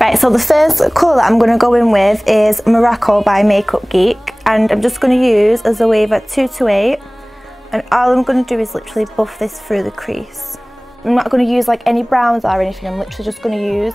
Right, so the first colour that I'm going to go in with is Morocco by Makeup Geek and I'm just going to use as a Zoeva 228 and all I'm going to do is literally buff this through the crease. I'm not going to use like any browns or anything, I'm literally just going to use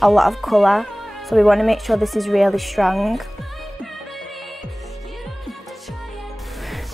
a lot of colour so we want to make sure this is really strong.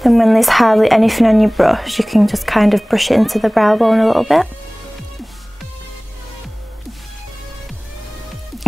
Then when there's hardly anything on your brush, you can just kind of brush it into the brow bone a little bit.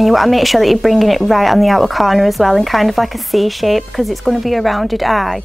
And you want to make sure that you're bringing it right on the outer corner as well in kind of like a C shape because it's going to be a rounded eye.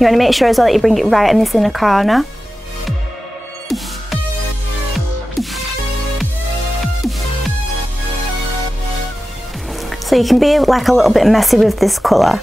You want to make sure as well that you bring it right in this inner corner. So you can be like a little bit messy with this colour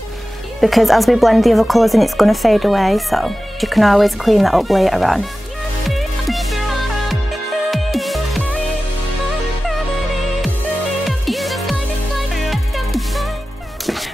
because as we blend the other colours in it's going to fade away so you can always clean that up later on.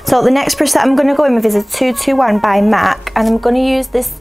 So the next brush that I'm going to go in with is a 221 by MAC and I'm going to use this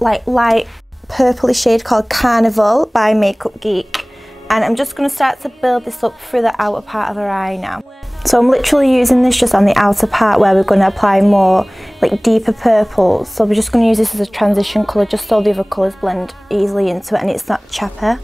like light purpley shade called Carnival by Makeup Geek and I'm just going to start to build this up through the outer part of her eye now. So I'm literally using this just on the outer part where we're going to apply more like deeper purples. So we're just going to use this as a transition colour just so the other colours blend easily into it and it's not chappy.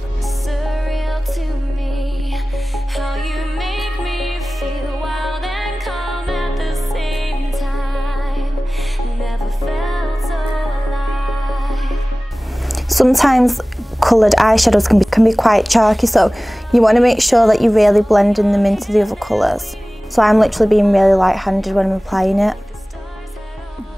Sometimes coloured eyeshadows can be, can be quite chalky so you want to make sure that you're really blending them into the other colours. So I'm literally being really light-handed when I'm applying it.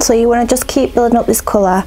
So you want to just keep building up this colour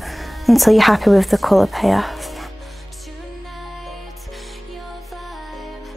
until you're happy with the colour payoff.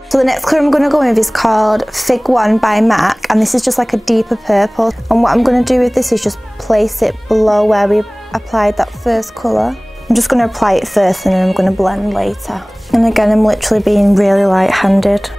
So the next colour I'm going to go with is called Fig 1 by MAC and this is just like a deeper purple and what I'm going to do with this is just place it below where we applied that first colour. I'm just going to apply it first and then I'm going to blend later. And again, I'm literally being really light-handed.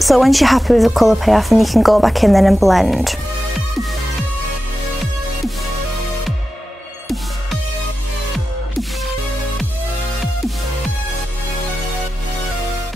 So once you're happy with the colour payoff, then you can go back in then and blend.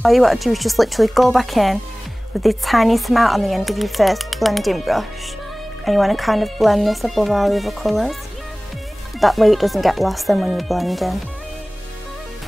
All you want to do is just literally go back in with the tiniest amount on the end of your first blending brush and you want to kind of blend this above all the other colours. That way it doesn't get lost then when you're blending.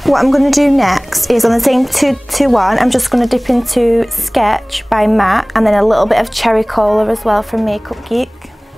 What I'm going to do next is on the same 221, I'm just going to dip into Sketch by MAC and then a little bit of Cherry Cola as well from Makeup Geek.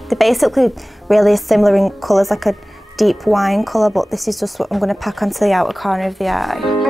They're basically really similar in colours, like a deep wine colour, but this is just what I'm going to pack onto the outer corner of the eye.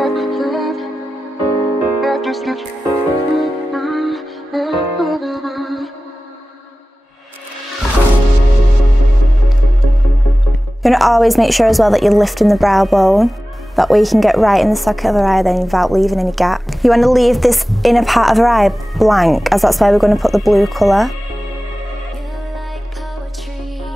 To always make sure as well that you're lifting the brow bone. That way you can get right in the socket of her eye then without leaving any gap. You want to leave this inner part of her eye blank as that's where we're going to put the blue colour.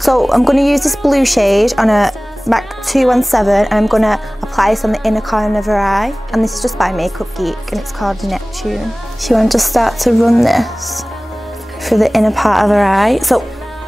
So I'm going to use this blue shade on a MAC 217 and I'm going to apply this on the inner corner of her eye and this is just by Makeup Geek and it's called Neptune. So you want to start to run this through the inner part of her eye. So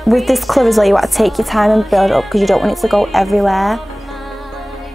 with this colour as well, you want to take your time and build up because you don't want it to go everywhere.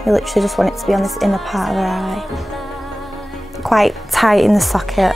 You literally just want it to be on this inner part of her eye. Quite tight in the socket.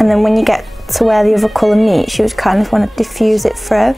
And then when you get to where the other colour meets, you would kind of want to diffuse it through.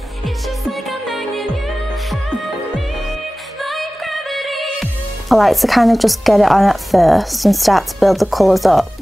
I like to kind of just get it on at first and start to build the colours up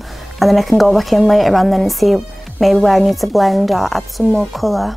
and then I can go back in later on then and see maybe where I need to blend or add some more colour.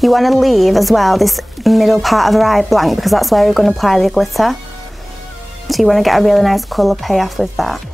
You want to leave as well this middle part of her eye blank because that's where we're going to apply the glitter. So you want to get a really nice colour payoff with that.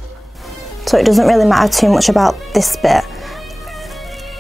So it doesn't really matter too much about this bit.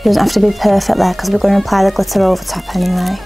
It doesn't have to be perfect there because we're going to apply the glitter over top anyway.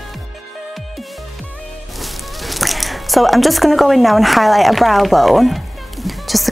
So I'm just going to go in now and highlight a brow bone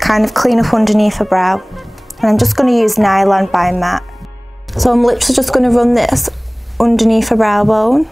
kind of clean up underneath her brow. And I'm just going to use Nylon by MAC. So I'm literally just going to run this underneath her brow bone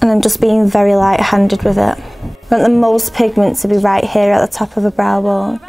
and I'm just being very light-handed with it. I want the most pigment to be right here at the top of her brow bone.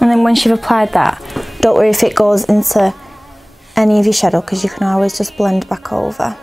And then once you've applied that, don't worry if it goes into any of your shadow because you can always just blend back over.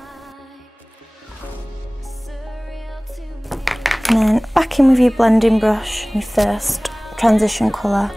And then back in with your blending brush, your first transition colour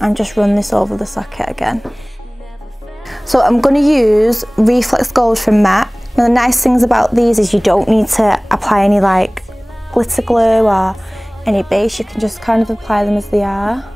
and just run this over the socket again. So I'm going to use Reflex Gold from MAC. Now the nice things about these is you don't need to apply any like glitter glue or any base, you can just kind of apply them as they are.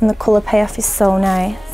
And the colour payoff is so nice.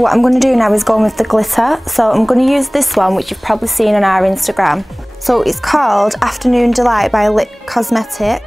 What I'm going to do now is go in with the glitter. So I'm going to use this one, which you've probably seen on our Instagram. So it's called Afternoon Delight by Lit Cosmetic.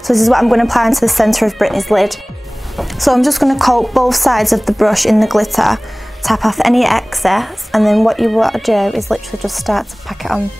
So this is what I'm going to apply onto the centre of Brittany's lid. So I'm just going to coat both sides of the brush in the glitter, tap off any excess, and then what you want to do is literally just start to pack it on.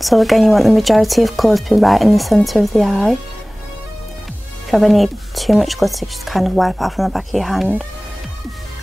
So again, you want the majority of colours to be right in the centre of the eye. If you have any too much glitter, just kind of wipe off on the back of your hand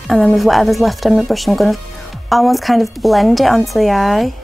and then with whatever's left on my brush I'm going to almost kind of blend it onto the eye.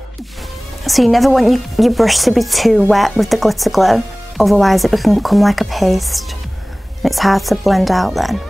So you never want your, your brush to be too wet with the glitter glue otherwise it can become like a paste and it's hard to blend out then.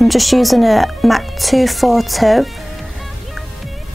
I'm just using a MAC 242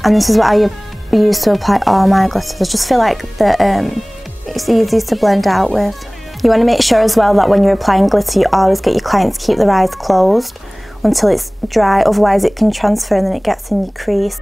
and this is what I use to apply all my glitters. I just feel like that um, it's easy to blend out with. You want to make sure as well that when you're applying glitter you always get your clients to keep their eyes closed until it's dry, otherwise it can transfer and then it gets in your crease.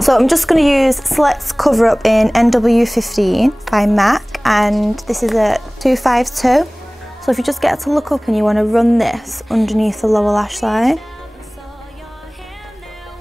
So I'm just going to use Select Cover Up in NW15 by MAC and this is a 252. So if you just get to look up and you want to run this underneath the lower lash line,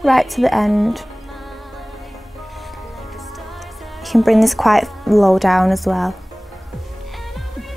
right to the end. You can bring this quite low down as well.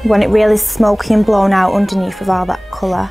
Want it really smoky and blown out underneath with all that colour.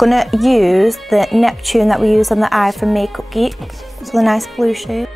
I'm to use the Neptune that we use on the eye from Makeup Geek, so a nice blue shade.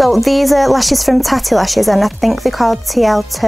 So these are lashes from Tatti Lashes and I think they're called TL2.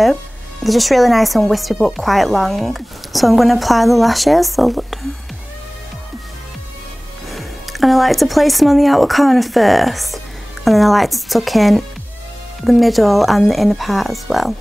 They're just really nice and wispy but quite long. So I'm going to apply the lashes, so look down. And I like to place them on the outer corner first and then I like to tuck in the middle and the inner part as well.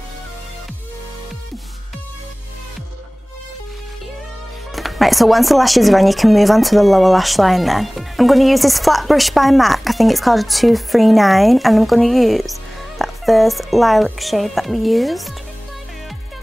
So once the lashes are on, you can move on to the lower lash line then. I'm going to use this flat brush by MAC, I think it's called a 239, and I'm going to use that first lilac shade that we used.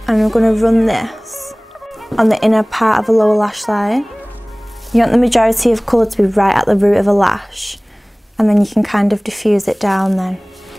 And I'm going to run this on the inner part of the lower lash line. You want the majority of colour to be right at the root of a lash, and then you can kind of diffuse it down then.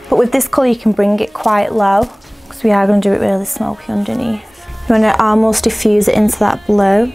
But with this colour you can bring it quite low, because we are going to do it really smoky underneath. You want to almost diffuse it into that blue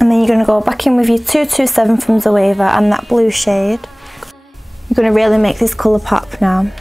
and then you're going to go back in with your 227 from Zoeva and that blue shade. You're going to really make this colour pop now.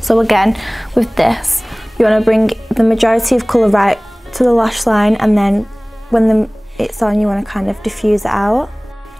So again, with this, you want to bring the majority of colour right to the lash line and then when the, it's on you want to kind of diffuse it out.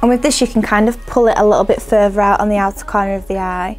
And with this you can kind of pull it a little bit further out on the outer corner of the eye.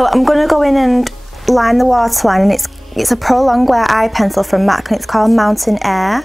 So I'm going to go in and line the waterline and it's it's a Pro Longwear eye pencil from MAC and it's called Mountain Air.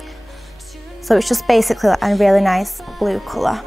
So it's just basically a really nice blue colour.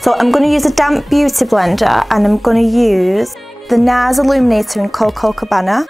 So I'm going to use a damp beauty blender and I'm going to use the NARS Illuminator in Copacabana.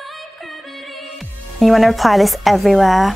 And you want to apply this everywhere.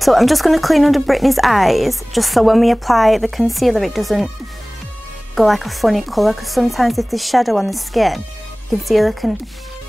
So I'm just going to clean under Brittany's eyes, just so when we apply the concealer it doesn't go like a funny colour, because sometimes if there's shadow on the skin, the concealer can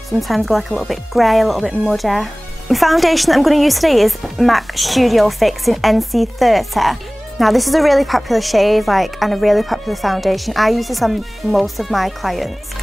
sometimes go like a little bit grey, a little bit muddy. The foundation that I'm going to use today is MAC Studio Fix in NC30. Now this is a really popular shade like and a really popular foundation. I use this on most of my clients.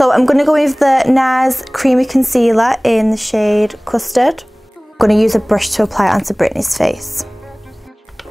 So I'm going to go with the NARS Creamy Concealer in the shade Custard. I'm going to use a brush to apply it onto Brittany's face.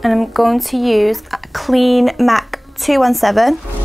And I'm going to use a Clean MAC 217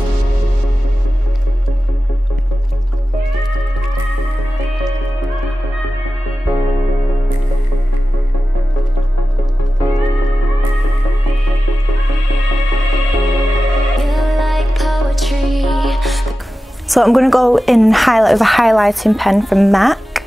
So I'm going to go in highlight with a highlighting pen from MAC.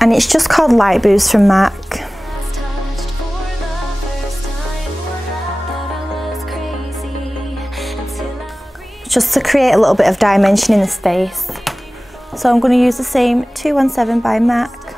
And it's just called Light Boost from MAC. Just to create a little bit of dimension in the space. So I'm going to use the same 217 by MAC.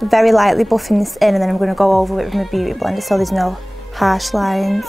Very lightly buffing this in and then I'm going to go over it with my beauty blender so there's no harsh lines.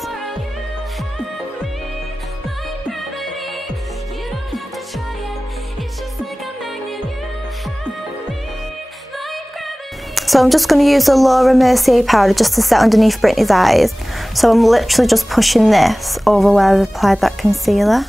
So I'm just going to use the Laura Mercier powder just to set underneath Brittany's eyes. So I'm literally just pushing this over where I've applied that concealer.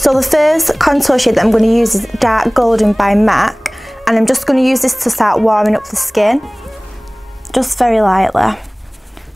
So the first contour shade that I'm going to use is Dark Golden by MAC and I'm just going to use this to start warming up the skin just very lightly.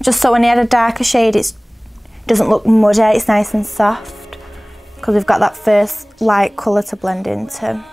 Just so when I add a darker shade it doesn't look muddy, it's nice and soft because we've got that first light colour to blend into.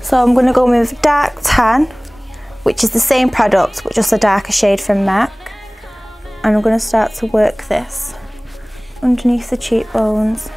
So I'm going to go with dark tan which is the same product but just a darker shade from MAC. And I'm going to start to work this underneath the cheekbones.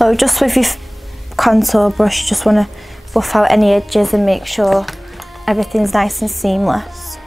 So just with your contour brush, you just want to buff out any edges and make sure everything's nice and seamless.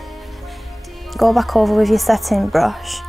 Go back over with your setting brush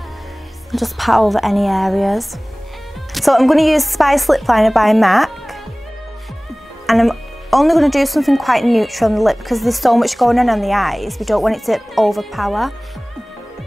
and just pat over any areas. So I'm going to use Spice Lip Liner by MAC and I'm only going to do something quite neutral on the lip because there's so much going on on the eyes. We don't want it to overpower.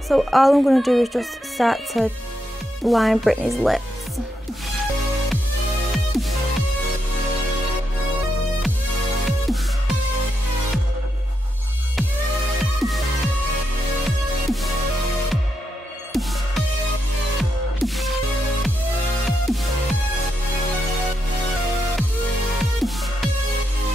So all I'm going to do is just start to line Brittany's lips.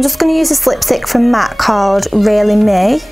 I'm just going to use this lipstick from MAC called Really Me.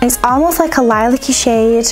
It's almost like a lilac-y shade.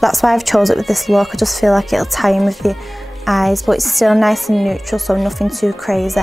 That's why I've chose it with this look. I just feel like it'll tie in with the eyes, but it's still nice and neutral, so nothing too crazy.